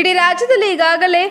ಇಡೀ ರಾಜ್ಯದಲ್ಲಿ ಈಗಾಗಲೇ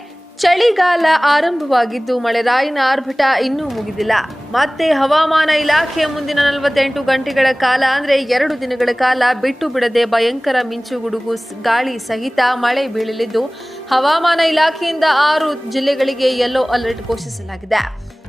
ಚಳಿಗಾಲ ಆರಂಭವಾಗಿದ್ದು ಮಳೆರಾಯಿನ ಆರ್ಭಟ ಇನ್ನೂ ಮುಗಿದಿಲ್ಲ. ಮತ್ತೆ ಹವಾಮಾನ ಇಲಾಖೆಯ ಮುಂದಿನ ನಲವತ್ತೆಂಟು ಗಂಟೆಗಳ ಕಾಲ, ಅಂದ್ರೆ ಎರಡು ದಿನಗಳ ಕಾಲ ಬಿಟ್ಟು ಬಿಡದೆ ಭಯಂಕರ ಮಿಂಚು ಗುಡುಗು ಗಾಳಿ ಸಹಿತ ಮಳೆ ಬೀಳಲಿದ್ದು, ಹವಾಮಾನ ಇಲಾಖೆಯಿಂದ ಆರು ಜಿಲ್ಲೆಗಳಿಗೆ ಯೆಲ್ಲೋ ಅಲರ್ಟ್ ಘೋಷಿಸಲಾಗಿದೆ.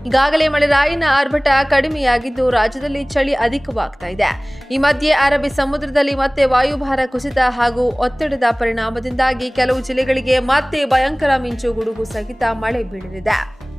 ಈಗಾಗಲೇ ಮಳೆರಾಯಿನ ಆರ್ಭಟ ಕಡಿಮೆಯಾಗಿದ್ದು ರಾಜ್ಯದಲ್ಲಿ ಚಳಿ ಅಧಿಕವಾಗ್ತಾ ಇದೆ. ಈ ಮಧ್ಯೆ ಅರಬ್ಬಿ ಸಮುದ್ರದಲ್ಲಿ ಮತ್ತೆ ವಾಯುಭಾರ ಕುಸಿತ ಹಾಗೂ ಒತ್ತಡದ ಪರಿಣಾಮದಿಂದಾಗಿ ಕೆಲವು ಜಿಲ್ಲೆಗಳಿಗೆ ಮತ್ತೆ ಭಯಂಕರ ಮಿಂಚು ಗುಡುಗು ಸಹಿತ ಮಳೆ ಬೀಳಲಿದೆ.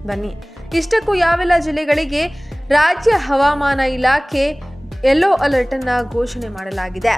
ಬನ್ನಿ, ಇಷ್ಟಕ್ಕೂ ಯಾವೆಲ್ಲ ಜಿಲ್ಲೆಗಳಿಗೆ ರಾಜ್ಯ ಹವಾಮಾನ ಇಲಾಖೆ ಯೆಲ್ಲೋ ಅಲರ್ಟ್ ಅನ್ನ ಘೋಷಣೆ ಮಾಡಲಾಗಿದೆ.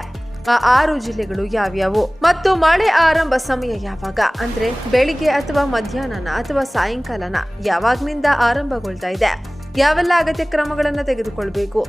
ಆ ಆರು ಜಿಲ್ಲೆಗಳು ಯಾವ್ಯಾವು? ಮತ್ತು ಮಳೆ ಆರಂಭ ಸಮಯ ಯಾವಾಗ? ಅಂದ್ರೆ ಬೆಳಿಗ್ಗೆ ಅಥವಾ ಮಧ್ಯಾಹ್ನನ ಅಥವಾ ಸಾಯಂಕಾಲನ ಯಾವಾಗ್ನಿಂದ ಆರಂಭಗೊಳ್ತಾ ಇದೆ? ಯಾವೆಲ್ಲ ಅಗತ್ಯ ಕ್ರಮಗಳನ್ನು ತೆಗೆದುಕೊಳ್ಬೇಕು?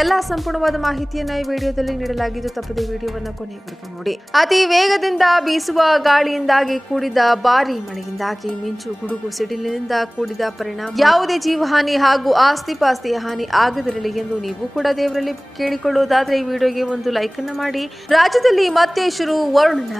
ಎಲ್ಲ ಸಂಪೂರ್ಣವಾದ ಮಾಹಿತಿಯನ್ನ ಈ ವಿಡಿಯೋದಲ್ಲಿ ನೀಡಲಾಗಿದ್ದು ತಪ್ಪದೆ ವಿಡಿಯೋವನ್ನು ಕೊನೆಯವರೆಗೂ ನೋಡಿ. ಅತಿ ವೇಗದಿಂದ ಬೀಸುವ ಗಾಳಿಯಿಂದಾಗಿ ಕೂಡಿದ ಭಾರಿ ಮಳೆಯಿಂದಾಗಿ ಮಿಂಚು, ಗುಡುಗು, ಸಿಡಿಲಿನಿಂದ ಕೂಡಿದ ಪರಿಣಾಮ. ಯಾವುದೇ ಜೀವಹಾನಿ ಹಾಗೂ ಆಸ್ತಿ ಪಾಸ್ತಿಯ ಹಾನಿ ಆಗದಿರಲಿ ಎಂದು ನೀವು ಕೂಡ ದೇವರಲ್ಲಿ ಕೇಳಿಕೊಳ್ಳುವುದಾದ್ರೆ ಈ ವಿಡಿಯೋಗೆ ಒಂದು ಲೈಕ್ ಅನ್ನ ಮಾಡಿ. ರಾಜ್ಯದಲ್ಲಿ ಮತ್ತೆ ಶುರು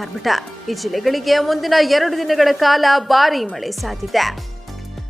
ಆರ್ಭಟ ಈ ಜಿಲ್ಲೆಗಳಿಗೆ ಮುಂದಿನ ಎರಡು ದಿನಗಳ ಕಾಲ ಭಾರಿ ಮಳೆ ಸಾಧ್ಯತೆ.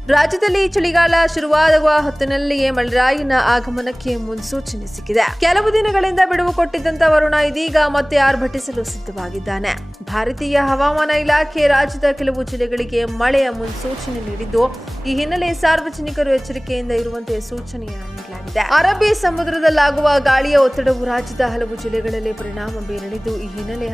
ರಾಜ್ಯದಲ್ಲಿ ಚಳಿಗಾಲ ಶುರುವಾಗುವ ಹೊತ್ತಿನಲ್ಲಿಯೇ ಮಳೆರಾಯಿನ ಆಗಮನಕ್ಕೆ ಮುನ್ಸೂಚನೆ ಸಿಕ್ಕಿದೆ. ಕೆಲವು ದಿನಗಳಿಂದ ಬಿಡುವು ಕೊಟ್ಟಿದ್ದಂತ ವರುಣ ಇದೀಗ ಮತ್ತೆ ಆರ್ಭಟಿಸಲು ಸಿದ್ಧವಾಗಿದ್ದಾನೆ. ಭಾರತೀಯ ಹವಾಮಾನ ಇಲಾಖೆ ರಾಜ್ಯದ ಕೆಲವು ಜಿಲ್ಲೆಗಳಿಗೆ ಮಳೆಯ ಮುನ್ಸೂಚನೆ ನೀಡಿದ್ದು, ಈ ಹಿನ್ನೆಲೆ ಸಾರ್ವಜನಿಕರು ಎಚ್ಚರಿಕೆಯಿಂದ ಇರುವಂತೆ ಸೂಚನೆಯನ್ನು ನೀಡಲಾಗಿದೆ. ಅರಬ್ಬಿ ಸಮುದ್ರದಲ್ಲಾಗುವ ಗಾಳಿಯ ಒತ್ತಡವು ರಾಜ್ಯದ ಹಲವು ಜಿಲ್ಲೆಗಳಲ್ಲಿ ಪರಿಣಾಮ ಬೀರಲಿದ್ದು, ಈ ಹಿನ್ನೆಲೆ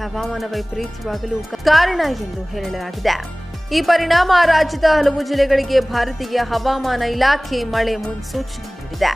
ಹವಾಮಾನ ವೈಪರೀತ್ಯವಾಗಲು ಕಾರಣ ಎಂದು ಹೇಳಲಾಗಿದೆ. ಈ ಪರಿಣಾಮ ರಾಜ್ಯದ ಹಲವು ಜಿಲ್ಲೆಗಳಿಗೆ ಭಾರತೀಯ ಹವಾಮಾನ ಇಲಾಖೆ ಮಳೆ ಮುನ್ಸೂಚನೆ ನೀಡಿದೆ.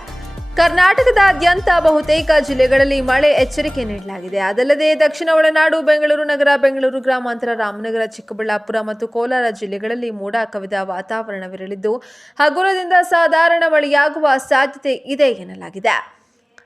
ಕರ್ನಾಟಕದಾದ್ಯಂತ ಬಹುತೇಕ ಜಿಲ್ಲೆಗಳಲ್ಲಿ ಮಳೆ ಎಚ್ಚರಿಕೆ ನೀಡಲಾಗಿದೆ. ಅದಲ್ಲದೆ ದಕ್ಷಿಣ ಒಳನಾಡು, ಬೆಂಗಳೂರು ನಗರ, ಬೆಂಗಳೂರು ಗ್ರಾಮಾಂತರ, ರಾಮನಗರ, ಚಿಕ್ಕಬಳ್ಳಾಪುರ ಮತ್ತು ಕೋಲಾರ ಜಿಲ್ಲೆಗಳಲ್ಲಿ ಮೋಡ ಕವಿದ ವಾತಾವರಣವಿರಲಿದ್ದು, ಹಗುರದಿಂದ ಸಾಧಾರಣ ಮಳೆಯಾಗುವ ಸಾಧ್ಯತೆ ಇದೆ ಎನ್ನಲಾಗಿದೆ.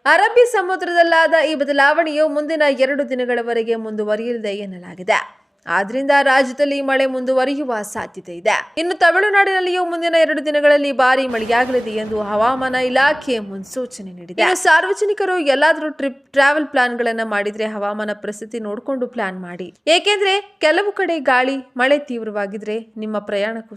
ಅರಬ್ಬಿ ಸಮುದ್ರದಲ್ಲಾದ ಈ ಬದಲಾವಣೆಯು ಮುಂದಿನ ಎರಡು ದಿನಗಳವರೆಗೆ ಮುಂದುವರಿಯಲಿದೆ ಎನ್ನಲಾಗಿದೆ. ಆದ್ರಿಂದ ರಾಜ್ಯದಲ್ಲಿ ಮಳೆ ಮುಂದುವರಿಯುವ ಸಾಧ್ಯತೆ ಇದೆ. ಇನ್ನು ತಮಿಳುನಾಡಿನಲ್ಲಿಯೂ ಮುಂದಿನ ಎರಡು ದಿನಗಳಲ್ಲಿ ಭಾರಿ ಮಳೆಯಾಗಲಿದೆ ಎಂದು ಹವಾಮಾನ ಇಲಾಖೆ ಮುನ್ಸೂಚನೆ ನೀಡಿದೆ. ಸಾರ್ವಜನಿಕರು ಎಲ್ಲಾದರೂ ಟ್ರಿಪ್, ಟ್ರಾವೆಲ್ ಪ್ಲಾನ್ಗಳನ್ನ ಮಾಡಿದ್ರೆ ಹವಾಮಾನ ಪರಿಸ್ಥಿತಿ ನೋಡಿಕೊಂಡು ಪ್ಲಾನ್ ಮಾಡಿ. ಏಕೆಂದ್ರೆ ಕೆಲವು ಕಡೆ ಗಾಳಿ, ಮಳೆ ತೀವ್ರವಾಗಿದ್ರೆ ನಿಮ್ಮ ಪ್ರಯಾಣಕ್ಕೂ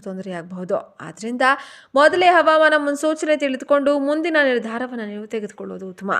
ತೊಂದರೆಯಾಗಬಹುದು ಆದ್ರಿಂದ ಮೊದಲೇ ಹವಾಮಾನ ಮುನ್ಸೂಚನೆ ತಿಳಿದುಕೊಂಡು ಮುಂದಿನ ನಿರ್ಧಾರವನ್ನು ನೀವು ತೆಗೆದುಕೊಳ್ಳುವುದು ಉತ್ತಮ.